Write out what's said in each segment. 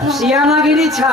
ব্যথা শিয়ানাগিরি ছা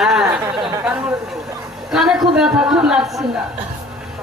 হ্যাঁ। কানে খুব ব্যথা খুব লাগছে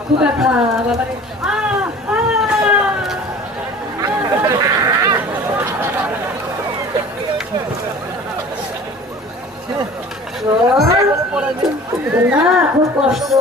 খুব ব্যথা। না খুব কষ্ট।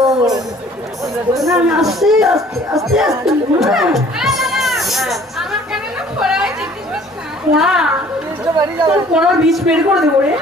না না, আস্তে আস্তে আস্তে আস্তে। না না। তোর কোনার বীজ বের করে দেবো রে।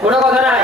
কোনো কথা নাই।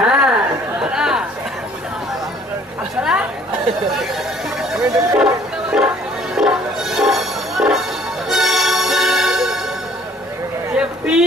হ্যাঁ। চেপি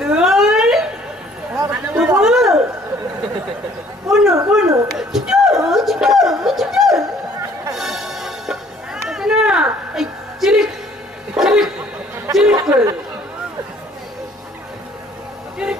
ওই bueno, bueno. Chichoro, chichoro, chichoro. 하나, 찌릭, 찌릭, 찌릭을. 찌릭.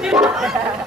찌릭.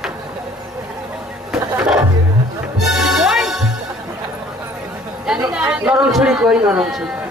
나랑 줄일 거야, 나랑 줄.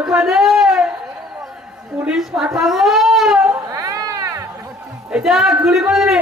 ওখানে পুলিশ পাঠাবো। এটা গুলি করে দেবে।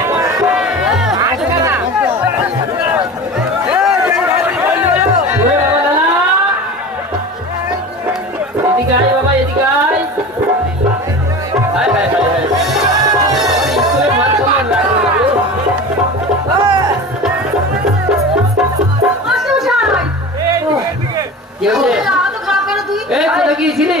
কোথায় গিয়েছিলি?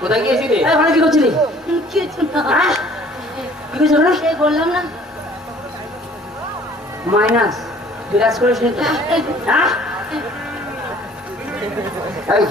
কোথায় গিয়েছিলি? ওখানে কি করছিলি? কি করছিল রে বললাম না মাইনাস বিরাজ করে শুনি তো। হ্যাঁ এই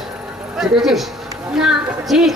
না চিজ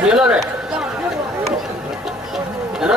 কি হলো রে? কেন?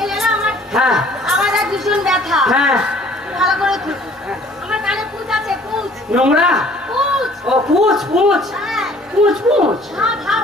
এই লেলা, হ্যাঁ। আমার এক ভীষণ ব্যথা। হ্যাঁ। ভালো করে। আমার কানে পুঁজ আছে পুঁজ নোংরা? পুঁজ ও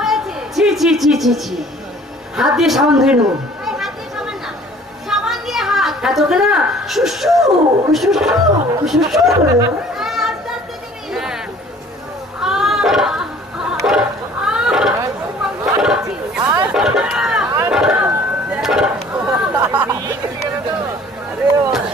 হয়েছে। হাত দিয়ে সাবান ধুয়ে নেব। এই সাবান না। সাবান দিয়ে হাত। না শুশু শুশু শুশু।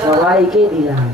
সবাইকে দিলাম।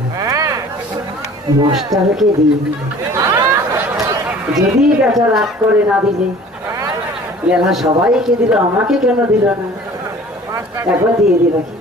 মাস্টারকে দিই যদি বেটা রাগ করে না দিলে মেলা সবাইকে দিল, আমাকে কেন দিল না? একবার দিয়ে দিল কি?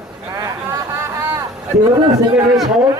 দিব না সেক্রেটারি সাহেব?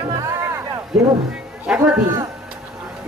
দিব। একবার দিই।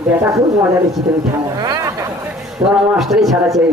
বেটা খুব মজা দিচ্ছি তুমি খাওয়া তোমার মাস্টারই ছাড়া ছেড়ে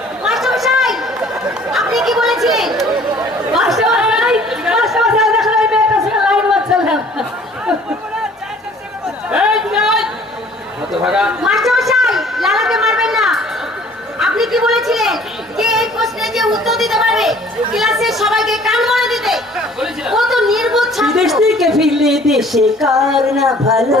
কার না ভালো?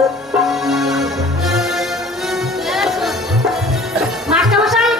মাস্টারমশাই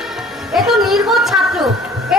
এ তো নির্বোধ ছাত্র।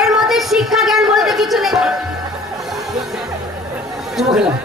এর মধ্যে শিক্ষা জ্ঞান বলতে কিছু নেই। চুপ খেলাম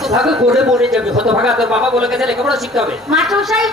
হতভাগা করে মরে যাবে হতভাগা। তোর বাবা বলে গেছে লেখাপড়া শিখতে হবে। মাস্টারমশাই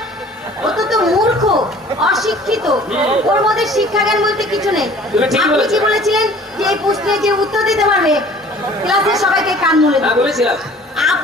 ও তো তো মূর্খ অশিক্ষিত। ওর মধ্যে শিক্ষা জ্ঞান বলতে কিছু নেই। আপনি কি বলেছ। বলেছিলেন যে এই প্রশ্নে যে উত্তর দিতে পারবে ক্লাসের সবাইকে কান মুলে হ্যাঁ বলেছিলাম।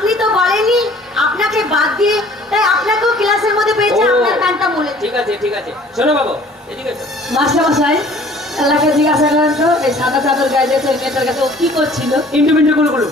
আপনি তো বলেননি আপনাকে বাদ দিয়ে তাই আপনাকেও ক্লাসের মধ্যে পেয়েছে আপনার কানটা মুলে। ঠিক আছে ঠিক আছে। শোনো বাবু এদিকে এসো। মাস্টার মশাই এলাকে জিজ্ঞাসা করেন তো এই সাদা চাদর গায়ে দিয়েছে ওই মেয়েটার কাছে ও কি করছিল? গুলো গুলো।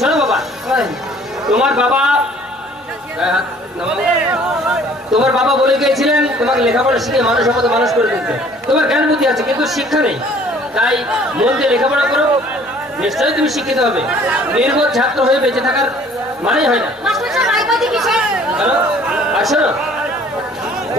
শোনো বাবা তোমার বাবা। তোমার বাবা বলে গিয়েছিলেন তোমাকে লেখাপড়া শিখে মানুষ মতো মানুষ করে দিতে তোমার জ্ঞান বুদ্ধি আছে কিন্তু শিক্ষা নেই। তাই মন দিয়ে লেখাপড়া করো। নিশ্চয়ই তুমি শিক্ষিত হবে। নির্বোধ ছাত্র হয়ে বেঁচে থাকার মানেই হয় না।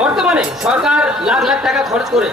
বর্তমানে সরকার লাখ লাখ টাকা খরচ করে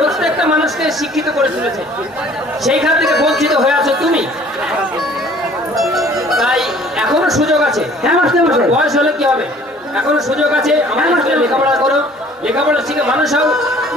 প্রত্যেকটা মানুষকে শিক্ষিত করে তুলেছে। সেইখান থেকে বঞ্চিত হয়ে আছো তুমি। তাই এখনও সুযোগ আছে। হ্যাঁ বয়স হলে কি হবে? এখনও সুযোগ আছে। স্কুলে লেখাপড়া করো। লেখাপড়া শিখে মানুষ হও।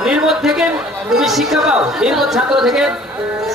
নির্বোধ থেকে তুমি শিক্ষা পাও। নির্বোধ ছাত্র থেকে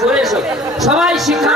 সরে এসো সবাই শিক্ষা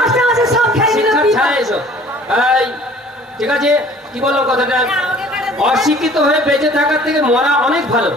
নিল ছায় এসো এই, ঠিক আছে? কি বললাম কথাটা? অশিক্ষিত হয়ে বেঁচে থাকার থেকে মরা অনেক ভালো।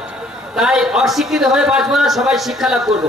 তাই অশিক্ষিত হয়ে বাঁচবো না সবাই শিক্ষা লাভ করব।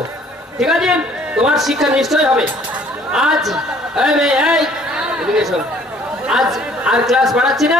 ঠিক আছে? তোমার শিক্ষা নিশ্চয় হবে। আজ। আজ আর ক্লাস বাড়াচ্ছি না।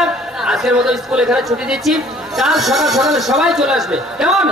আজকের মতো স্কুল এখানে ছুটি দিচ্ছি। কাল সকাল সকালে সবাই চলে আসবে। কেমন?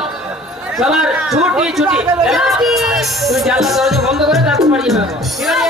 সবার ছুটি ছুটি। তুই জানলা দরজা বন্ধ করে তারপর বাড়ি যাবে ঠিক আছে?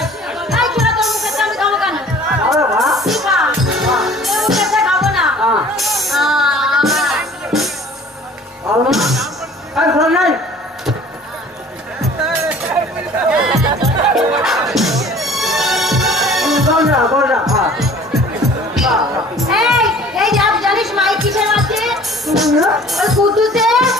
হ্যাঁ হ্যাঁ জানিস মাইক কিসের আছে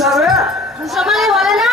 মুসলমানি বলে না।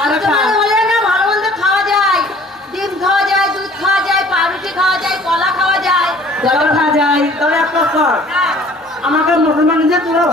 মুসলমানি বলে না ভালো মন্দ খাওয়া যায়। ডিম খাওয়া যায় দুধ খাওয়া যায় পাউরুটি খাওয়া যায় কলা খাওয়া যায়। জল খা যাই তাহলে একটা কর। হ্যাঁ। আমাকে মুসলমান যে তোরা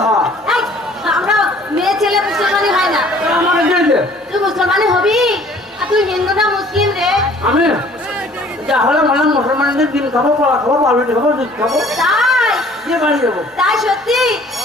আমরা মেয়ে ছেলে মুসলমানি হয় না। আমাকে তুই মুসলমানি হবি? আর তুই হিন্দু না মুসলিম রে? আমি? তাহলে মানে মুসলমানদের ডিম খাব কলা খাব পাউরুটি খাব দুধ খাব। তাই? দিয়ে বাড়ি যাব। তাই সত্যি?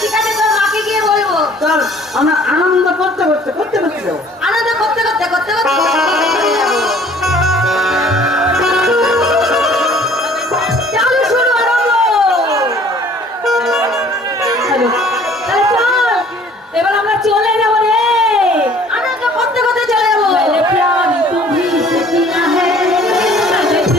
ঠিক আছে গিয়ে বলব। চল আমরা আনন্দ করতে করতে করতে করতে আনন্দ করতে করতে করতে করতে।